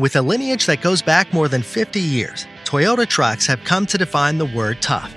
With a lineage that goes back more than 50 years, Toyota trucks have come to define the word tough.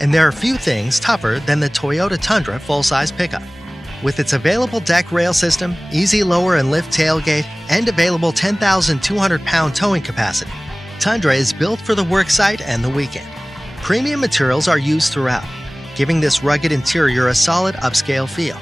And there are few things tougher than the Toyota Tundra full size pickup. With its available deck rail system, easy lower and lift tailgate, and available 10,200 pound towing capacity, Tundra is built for the worksite and the weekend. Premium materials are used throughout, giving this rugged interior a solid upscale feel.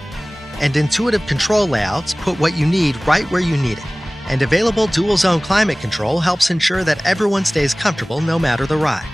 And intuitive control layouts put what you need right where you need it. And available dual zone climate control helps ensure that everyone stays comfortable no matter the ride.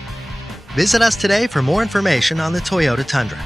Visit us today for more information on the Toyota Tundra.